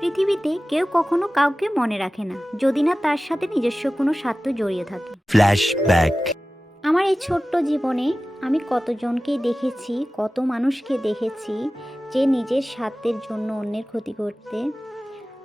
পৃথিবীতে কেউ কখনো কাউকে মনে রাখে না যদি না তার সাথে নিজস্ব কোনো স্বার্থ জড়িয়ে থাকে। Flashback. আমার এই ছোট্ট জীবনে আমি কতজনকে দেখেছি কত মানুষকে দেখেছি যে নিজের স্বার্থের জন্য অন্যের ক্ষতি করতে।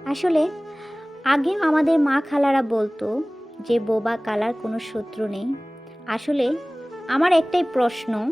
আসলে আগে আমাদের মা খালারা বলতো যে বোবা কালার কোনো শত্রু নেই। আসলে আমার একটাই প্রশ্ন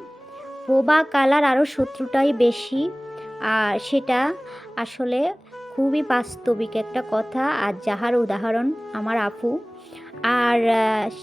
বোবা কালার আরও শত্রুটাই বেশি? আর সেটা আসলে খুবই বাস্তবিক একটা কথা আর যাহার উদাহরণ আমার আপু। আর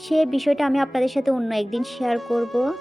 সে বিষয়টা আমি আপনাদের সাথে অন্য একদিন শেয়ার করব।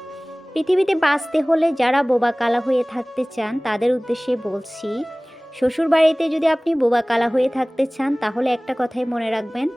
পৃথিবীতে বাঁচতে হলে যারা বোবা কালা হয়ে থাকতে চান, তাদের উদ্দেশ্যে বলছি শ্বশুর বাড়িতে যদি আপনি বোবা কালা হয়ে থাকতে চান, তাহলে একটা কথাই মনে রাখবেন।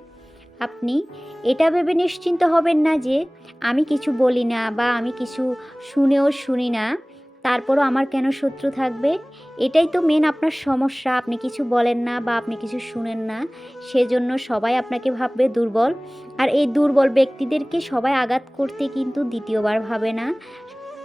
আপনি এটা ভেবে নিশ্চিন্ত হবেন না যে, আমি কিছু বলি না বা আমি কিছু শুনেও শুনি না। তারপরও আমার কেন শত্রু থাকবে? এটাই তো মেন আপনার সমস্যা। আপনি কিছু বলেন না বা আপনি কিছু শুনেন না। সেজন্য সবাই আপনাকে ভাববে দুর্বল। আর এই দুর্বল ব্যক্তিদেরকে সবাই আঘাত করতে কিন্তু দ্বিতীয়বার ভাবে না।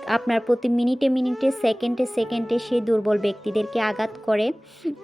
আপনার প্রতি মিনিটে মিনিটে, সেকেন্ডে সেকেন্ডে সেই দুর্বল ব্যক্তিদেরকে আঘাত করে।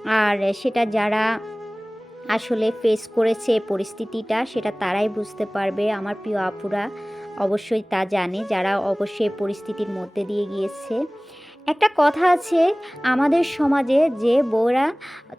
আর সেটা যারা আসলে ফেস করেছে পরিস্থিতিটা, সেটা তারাই বুঝতে পারবে। আমার প্রিয় আপুরা। অবশ্যই তা জানে, যারা অবশ্যই পরিস্থিতির মধ্যে দিয়ে গিয়েছে। একটা কথা আছে, আমাদের সমাজে যে বউরা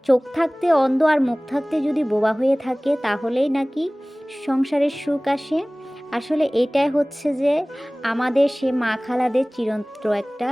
চোখ থাকতে অন্ধ আর মুখ থাকতে যদি বোবা হয়ে থাকে, তাহলেই নাকি সংসারের সুখ আসে। আসলে এটাই হচ্ছে যে, আমাদের সে মা খালাদের চিরন্তর একটা,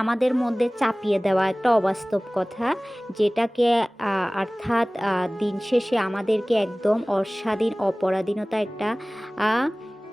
আমাদের মধ্যে চাপিয়ে দেওয়া একটা অবাস্তব কথা, যেটাকে অর্থাৎ দিন শেষে আমাদেরকে একদম অস্বাধীন অপরাধীনতা একটা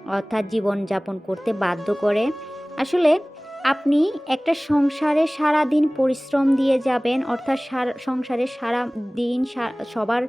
অর্থাৎ জীবনযাপন করতে বাধ্য করে। আসলে আপনি একটা সংসারে সারা দিন পরিশ্রম দিয়ে যাবেন, অর্থাৎ সারা- সংসারে সারা দিন সবার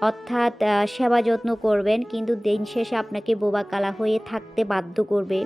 অর্থাৎ সেবা যত্ন করবেন, কিন্তু দিন শেষে আপনাকে বোবা কালা হয়ে থাকতে বাধ্য করবে।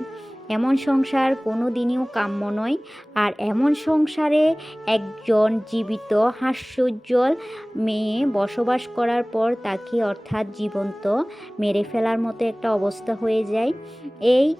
এমন সংসার কোনো দিনও কাম্য নয়। আর এমন সংসারে একজন জীবিত, হাস্যোজ্জ্বল মেয়ে বসবাস করার পর তাকে অর্থাৎ জীবন্ত, মেরে ফেলার মতো একটা অবস্থা হয়ে যায়। এই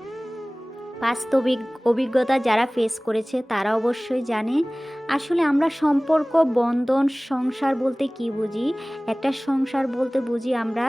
বাস্তবিক অভিজ্ঞতা যারা ফেস করেছে, তারা অবশ্যই জানে। আসলে আমরা সম্পর্ক, বন্ধন, সংসার বলতে কি বুঝি? একটা সংসার বলতে বুঝি আমরা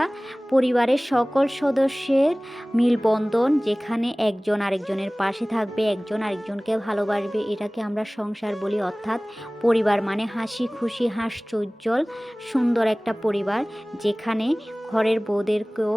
পরিবারের সকল সদস্যের মিলবন্ধন, যেখানে একজন আরেকজনের পাশে থাকবে, একজন আরেকজনকে ভালোবাসবে, এটাকে আমরা সংসার বলি। অর্থাৎ পরিবার মানে হাসি খুশি হাস্যোজ্জ্বল সুন্দর একটা পরিবার, যেখানে ঘরের বউদেরকেও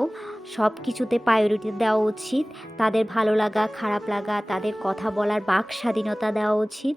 সব কিছুতে প্রায়োরিটি দেওয়া উচিত। তাদের ভালো লাগা, খারাপ লাগা, তাদের কথা বলার বাক স্বাধীনতা দেওয়া উচিত।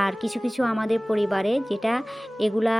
আর কিছু কিছু আমাদের পরিবারে যেটা এগুলা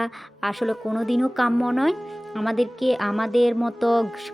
আসলে কোনো দিনও কাম্য নয়। আমাদেরকে, আমাদের মতো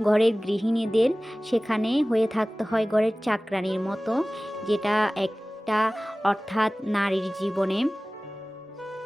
ঘরের গৃহিণীদের সেখানে হয়ে থাকতে হয় ঘরের চাকরানির মতো, যেটা একটা অর্থাৎ নারীর জীবনে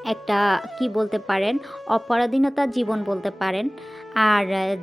একটা, কি বলতে পারেন, অপরাধীনতা জীবন বলতে পারেন। আর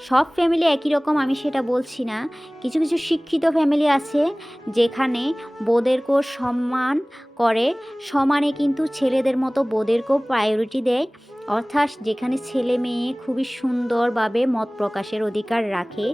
সব ফ্যামিলি একই রকম, আমি সেটা বলছি না। কিছু কিছু শিক্ষিত ফ্যামিলি আছে, যেখানে বোদেরকেও সম্মান করে, সমানে কিন্তু ছেলেদের মতো বোদেরকেও প্রায়োরিটি দেয়। অর্থাৎ যেখানে ছেলে মেয়ে খুবই সুন্দরভাবে মত প্রকাশের অধিকার রাখে।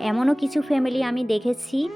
এমনও কিছু ফ্যামিলি আমি দেখেছি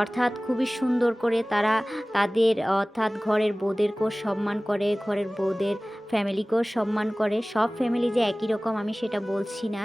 অর্থাৎ খুবই সুন্দর করে তারা তাদের, অর্থাৎ ঘরের বউদেরকেও সম্মান করে, ঘরের বউদের ফ্যামিলিকেও সম্মান করে। সব ফ্যামিলি যে একই রকম, আমি সেটা বলছি না।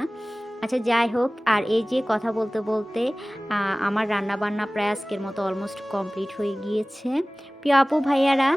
আচ্ছা যাই হোক, আর এই যে কথা বলতে বলতে আমার রান্না বান্না প্রায় আজকের মতো অলমোস্ট কমপ্লিট হয়ে গিয়েছে। প্রিয় আপু, ভাইয়ারা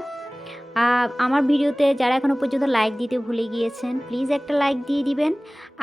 আমার ভিডিওতে যারা এখনও পর্যন্ত লাইক দিতে ভুলে গিয়েছেন প্লিজ একটা লাইক দিয়ে দিবেন।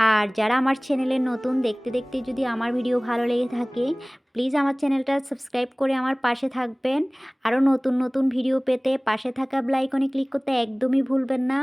আর যারা আমার চ্যানেলে নতুন, দেখতে দেখতে যদি আমার ভিডিও ভালো লেগে থাকে প্লিজ আমার চ্যানেলটা সাবস্ক্রাইব করে আমার পাশে থাকবেন। আরও নতুন নতুন ভিডিও পেতে পাশে থাকা ব্লাইকনে ক্লিক করতে একদমই ভুলবেন না।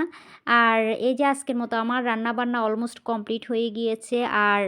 আর এই যে আজকের মতো আমার রান্না বান্না অলমোস্ট কমপ্লিট হয়ে গিয়েছে, আর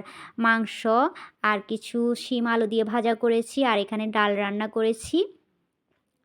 মাংস, আর কিছু শিম আলু দিয়ে ভাজা করেছি, আর এখানে ডাল রান্না করেছি।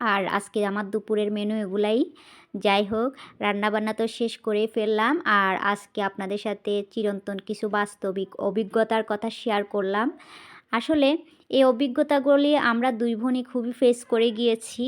আর আজকে আমার দুপুরের মেনু এগুলাই। যাই হোক, রান্নাবান্না তো শেষ করে ফেললাম, আর আজকে আপনাদের সাথে চিরন্তন কিছু বাস্তবিক অভিজ্ঞতার কথা শেয়ার করলাম। আসলে এই অভিজ্ঞতাগুলি আমরা দুই বোনই খুবই ফেস করে গিয়েছি।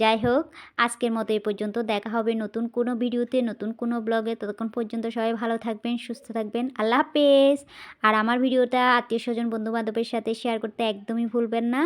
যাই হোক, আজকের মতো এই পর্যন্ত। দেখা হবে নতুন কোনো ভিডিওতে, নতুন কোনো ব্লগে ততক্ষণ পর্যন্ত সবাই ভালো থাকবেন, সুস্থ থাকবেন। আল্লাহ হাফেজ। আর আমার ভিডিওটা আত্মীয় স্বজন, বন্ধুবান্ধবের সাথে শেয়ার করতে একদমই ভুলবেন না।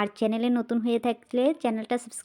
আর চ্যানেলে নতুন হয়ে থাকলে চ্যানেলটা সাবস্ক্রাইব